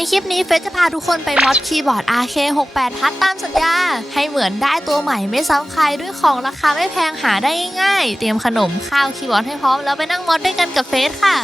ในคลิปนี้เฟซจะพาทุกคนไปมอดคีย์บอร์ด RK68 พัดตามสัญญา ให้เหมือนได้ตัวใหม่ไม่ซ้ำใครด้วยของราคาไม่แพงหาได้ง่ายๆ เตรียมขนมข้าวคีย์บอร์ดให้พร้อมแล้วไปนั่งมอดด้วยกันกับเฟซค่ะ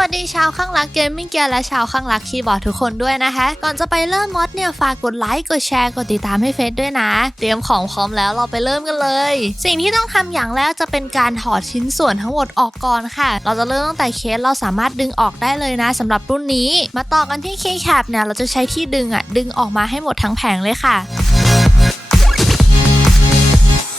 วัสดีชาวข้างรักเกมมิ่งเกียร์และชาวข้างรักคีย์บอร์ดทุกคนด้วยนะคะ ก่อนจะไปเริ่มมอดเนี่ยฝากกดไลค์กดแชร์กดติดตามให้เฟซด้วยนะ เตรียมของพร้อมแล้วเราไปเริ่มกันเลย สิ่งที่ต้องทำอย่างแรกจะเป็นการถอดชิ้นส่วนทั้งหมดออกก่อนค่ะ เราจะเริ่มตั้งแต่เคสเราสามารถดึงออกได้เลยนะสำหรับรุ่นนี้ มาต่อกันที่เคแคปเนี่ยเราจะใช้ที่ดึงอะดึงออกมาให้หมดทั้งแผงเลยค่ะ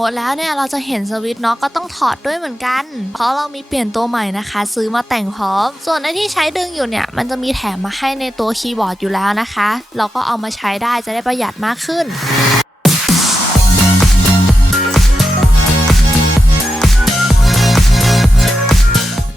หมดแล้วเนี่ยเราจะเห็นสวิตช์เนาะก็ต้องถอดด้วยเหมือนกัน เพราะเรามีเปลี่ยนตัวใหม่นะคะ ซื้อมาแต่งพร้อม ส่วนในที่ใช้ดึงอยู่เนี่ยมันจะมีแถมมาให้ในตัวคีย์บอร์ดอยู่แล้วนะคะ เราก็เอามาใช้ได้จะได้ประหยัดมากขึ้น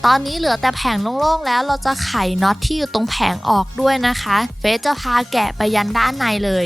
ตอนนี้เหลือแต่แผงโล่งๆแล้วเราจะไขน็อตที่อยู่ตรงแผงออกด้วยนะคะ เฟสจะพาแกะไปยันด้านในเลย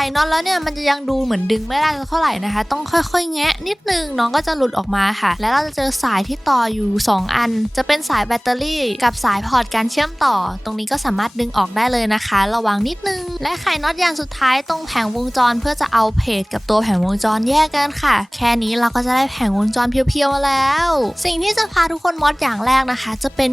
ข่น็อตแล้วเนี่ยมันจะยังดูเหมือนดึงไม่ได้สักเท่าไหร่นะคะ ต้องค่อยๆ แงะนิดนึงน้องก็จะหลุดออกมาค่ะ แล้วเราจะเจอสายที่ต่ออยู่ 2 อัน จะเป็นสายแบตเตอรี่ กับสายพอร์ตการเชื่อมต่อ ตรงนี้ก็สามารถดึงออกได้เลยนะคะ ระวังนิดนึง และไข่น็อตอย่างสุดท้ายตรงแผงวงจรเพื่อจะเอาเพจกับตัวแผงวงจรแยกกันค่ะ แค่นี้เราก็จะได้แผงวงจรเพียวๆมาแล้ว สิ่งที่จะพาทุกคนมอดอย่างแรกนะคะ จะเป็น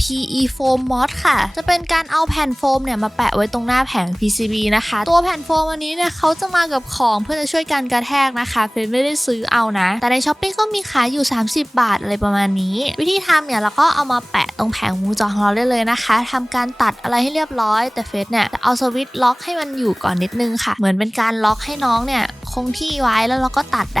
PE foam mod ค่ะ จะเป็นการเอาแผ่นโฟมเนี่ยมาแปะไว้ตรงหน้าแผง PCB นะคะ ตัวแผ่นโฟมอันนี้เนี่ยเขาจะมากับของเพื่อจะช่วยกันกระแทกนะคะเฟนไม่ได้ซื้อเอานะ แต่ในช้อปปี้ก็มีขายอยู่ 30 บาทอะไรประมาณนี้ วิธีทำเนี่ยเราก็เอามาแปะตรงแผงวงจรของเราได้เลยนะคะทำการตัดอะไรให้เรียบร้อยแต่เฟสเนี่ยจะเอาสวิตช์ล็อกให้มันอยู่ก่อนนิดนึงค่ะ เหมือนเป็นการล็อกให้น้องเนี่ย คงที่ไว้แล้วเราก็ตัดไ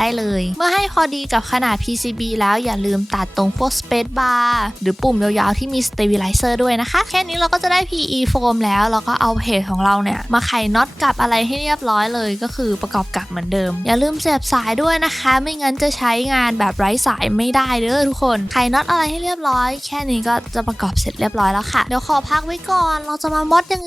ด้เลย เมื่อให้พอดีกับขนาด PCB แล้วอย่าลืมตัดตรงพวก space bar หรือปุ่มยาวๆที่มี stabilizer ด้วยนะคะ แค่นี้เราก็จะได้ PE foam แล้วเราก็เอาเพจของเราเนี่ย มาไขน็อตกลับอะไรให้เรียบร้อยเลยก็คือประกอบกลับเหมือนเดิม อย่าลืมเสียบสายด้วยนะคะ ไม่งั้นจะใช้งานแบบไร้สายไม่ได้เด้อทุกคนไขน็อตอะไรให้เรียบร้อย แค่นี้ก็จะประกอบเสร็จเรียบร้อยแล้วค่ะเดี๋ยวขอพักไว้ก่อน เราจะมามอดอย่าง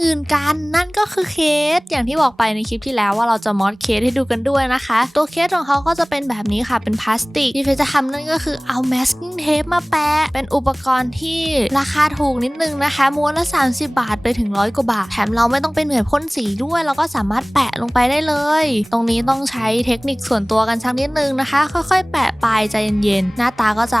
อื่นกัน นั่นก็คือเคสอย่างที่บอกไปในคลิปที่แล้วว่าเราจะมอดเคสให้ดูกันด้วยนะคะ ตัวเคสของเขาก็จะเป็นแบบนี้ค่ะเป็นพลาสติกที่เฟจะทำนั่นก็คือเอา masking tape มาแปะ เป็นอุปกรณ์ที่ราคาถูกนิดนึงนะคะ ม้วนละ 30 บาทไปถึงร้อยกว่าบาท แถมเราไม่ต้องไปเหนื่อยพ่นสีด้วย เราก็สามารถแปะลงไปได้เลย ตรงนี้ต้องใช้เทคนิคส่วนตัวกันสักนิดนึงนะคะ ค่อยๆ แปะไปใจเย็นๆ หน้าตาก็จะ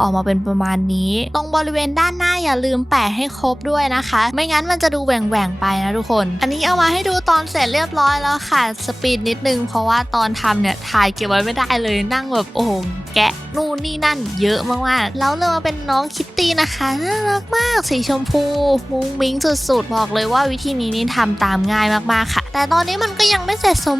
ออกมาเป็นประมาณนี้ ตรงบริเวณด้านหน้าอย่าลืมแปะให้ครบด้วยนะคะ ไม่งั้นมันจะดูแหว่งๆไปนะทุกคน อันนี้เอามาให้ดูตอนเสร็จเรียบร้อยแล้วค่ะ สปีดนิดนึงเพราะว่าตอนทำเนี่ยถ่ายเก็บไว้ไม่ได้เลยนั่งแบบโอ้โหแกะนู่นนี่นั่นเยอะมากๆแล้วเลยมาเป็นน้องคิตตี้นะคะน่ารักมากสีชมพูมุ้งมิ้งสุดๆ บอกเลยว่าวิธีนี้นี่ทำตามง่ายมากๆค่ะแต่ตอนนี้มันก็ยังไม่เสร็จสม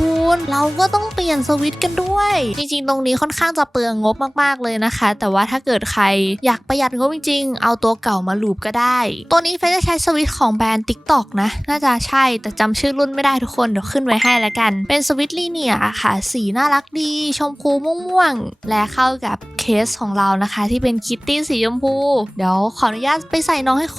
บูรณ์ เราก็ต้องเปลี่ยนสวิตช์กันด้วย จริงๆ ตรงนี้ค่อนข้างจะเปลืองงบมากๆเลยนะคะ แต่ว่าถ้าเกิดใครอยากประหยัดงบจริงๆ เอาตัวเก่ามาลูบก็ได้ ตัวนี้เฟซจะใช้สวิตช์ของแบรนด์ TikTok นะ น่าจะใช่แต่จำชื่อรุ่นไม่ได้ทุกคนเดี๋ยวขึ้นไว้ให้แล้วกัน เป็นสวิตช์ลีเนียค่ะ สีน่ารักดี ชมพูม่วงๆและเข้ากับเคสของเรานะคะ ที่เป็นคิตตี้สีชมพู เดี๋ยวขออนุญาตไปใส่น้องให้ค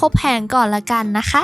รบแผงก่อนละกันนะคะ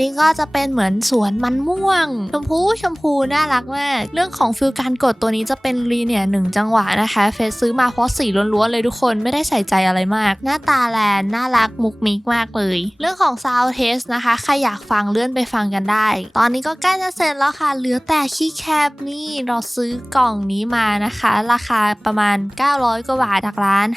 นี้ก็จะเป็นเหมือนสวนมันม่วง ชมพูชมพูน่ารักมาก เรื่องของฟิลการกดตัวนี้จะเป็นรีเนี่ยหนึ่งจังหวะนะคะ เฟซซื้อมาเพราะสีล้วนๆเลยทุกคนไม่ได้ใส่ใจอะไรมาก หน้าตาแลนน่ารักมุกมิกมากเลย เรื่องของ Sound Test นะคะ ใครอยากฟังเลื่อนไปฟังกันได้ ตอนนี้ก็ใกล้จะเสร็จแล้วค่ะ เหลือแต่คีย์แคปนี่เราซื้อกล่องนี้มานะคะ ราคาประมาณ 900 กว่าบาทจากร้าน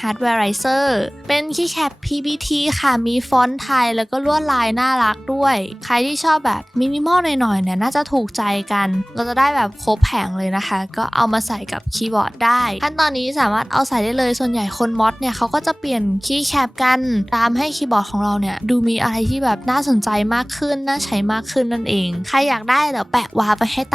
Hardwareizer เป็นคีย์แคป PBT ค่ะมีฟอนต์ไทยแล้วก็ลวดลายน่ารักด้วย ใครรที่ชอบแบบมินิมอลหน่อยๆเนี่ยน่าจะถูกใจกัน เราจะได้แบบครบแผงเลยนะคะ ก็เอามาใส่กับคีย์บอร์ดได้ ขั้นตอนนี้สามารถเอาใส่ได้เลยส่วนใหญ่คนมอดเนี่ยเขาก็จะเปลี่ยนคีย์แคปกันตามให้คีย์บอร์ดของเราเนี่ยดูมีอะไรที่แบบน่าสนใจมากขึ้นน่าใช้มากขึ้นนั่นเอง ใครอยากได้เดี๋ยวแปะวาร์ปไปให้ใ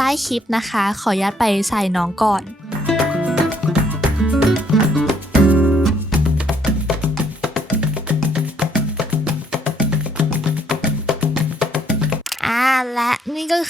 ต้คลิปนะคะ ขอยัดไปใส่น้องก่อน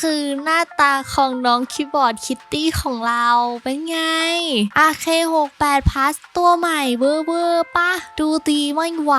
คือหน้าตาของน้องคีย์บอร์ดคิตตี้ของเราเป็นไง RK68 Plus ตัวใหม่เวอร์เวอร์ปะดูตีไม่ไหว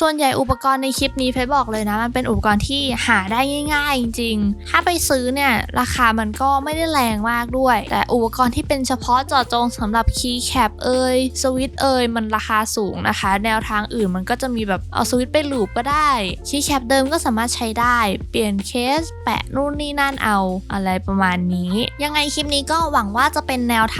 ส่วนใหญ่อุปกรณ์ในคลิปนี้เพชรบอกเลยนะ มันเป็นอุปกรณ์ที่หาได้ง่ายๆจริงๆ ถ้าไปซื้อเนี่ยราคามันก็ไม่ได้แรงมากด้วย แต่อุปกรณ์ที่เป็นเฉพาะเจาะจงสำหรับคีย์แคปเอยสวิตเอยมันราคาสูงนะคะ แนวทางอื่นมันก็จะมีแบบเอาสวิตไปลูปก็ได้คีย์แคปเดิมก็สามารถใช้ได้ เปลี่ยนเคสแปะนู่นนี่นั่นเอาอะไรประมาณนี้ ยังไงคลิปนี้ก็หวังว่าจะเป็นแนวท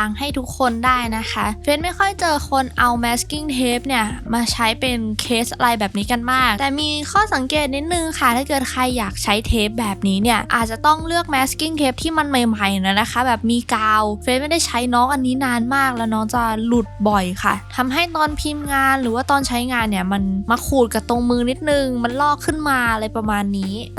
างให้ทุกคนได้นะคะเฟนไม่ค่อยเจอคนเอา masking tape เนี่ย มาใช้เป็นเคสอะไรแบบนี้กันมาก แต่มีข้อสังเกตนิดนึงค่ะ ถ้าเกิดใครอยากใช้เทปแบบนี้เนี่ย อาจจะต้องเลือก masking tape ที่มันใหม่ๆนะนะคะ แบบมีกาว เฟนไม่ได้ใช้น้องอันนี้นานมากแล้วน้องจะหลุดบ่อยค่ะทำให้ตอนพิมพ์งานหรือว่าตอนใช้งานเนี่ยมันมาขูดกับตรงมือนิดนึง มันลอกขึ้นมาอะไรประมาณนี้ แ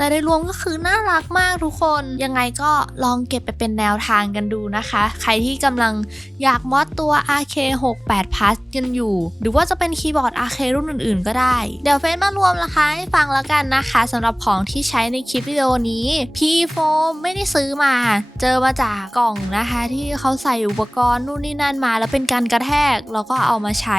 ต่โดยรวมก็คือน่ารักมากทุกคนยังไงก็ลองเก็บไปเป็นแนวทางกันดูนะคะ ใครที่กำลังอยากมอดตัว RK68 Plus กันอยู่ หรือว่าจะเป็นคีย์บอร์ด RK รุ่นอื่นๆ ก็ได้ เดี๋ยวเฟซมารวมราคาให้ฟังแล้วกันนะคะสำหรับของที่ใช้ในคลิปวิดีโอนี้ P4 ไม่ได้ซื้อมา เจอมาจากกล่องนะคะ ที่เขาใส่อุปกรณ์นู่นนี่นั่นมา แล้วเป็นการกระแทกเราก็เอามาใช้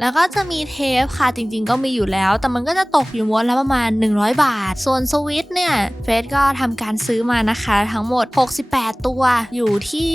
แล้วก็จะมีเทปค่ะจริงๆ ก็มีอยู่แล้ว แต่มันก็จะตกอยู่ม้วนละประมาณ 100 บาท ส่วนสวิตช์เนี่ยเฟซก็ทำการซื้อมานะคะ ทั้งหมด 68 ตัวอยู่ที่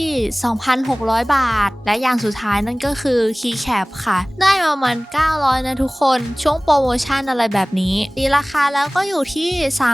2,600 บาท และอย่างสุดท้ายนั่นก็คือคีย์แคปค่ะ ได้มาประมาณ 900 นะทุกคน ช่วงโปรโมชั่นอะไรแบบนี้ตีราคาแล้วก็อยู่ที่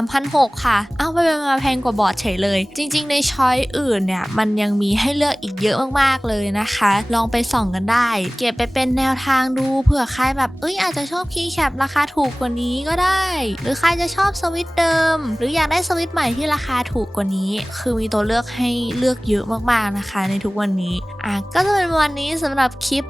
3,600 ค่ะ เอาไปเป็นมาแพงกว่าบอร์ดเฉยเลย จริง ๆ ในช้อยอื่นเนี่ย มันยังมีให้เลือกอีกเยอะมากๆเลยนะคะ ลองไปส่องกันได้ เก็บไปเป็นแนวทางดูเผื่อใครแบบเอ้ยอาจจะชอบคีย์แคปราคาถูกกว่านี้ก็ได้ หรือใครจะชอบสวิตช์เดิม หรืออยากได้สวิตช์ใหม่ที่ราคาถูกกว่านี้ คือมีตัวเลือกให้เลือกเยอะมากๆนะคะ ในทุกวันนี้อะก็จะเป็นวันนี้สำหรับคลิป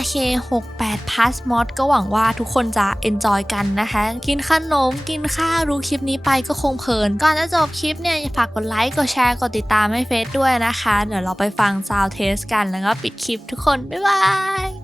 RK68 Plus Mod ก็หวังว่าทุกคนจะ enjoy กันนะคะ กินขนมกินข้าวดูคลิปนี้ไปก็คงเพลิน ก่อนจะจบคลิปเนี่ยฝากกดไลค์ กดแชร์ กดติดตามให้เฟซด้วยนะคะ เดี๋ยวเราไปฟังซาวเทสกันแล้วก็ปิดคลิปทุกคน บ๊ายบาย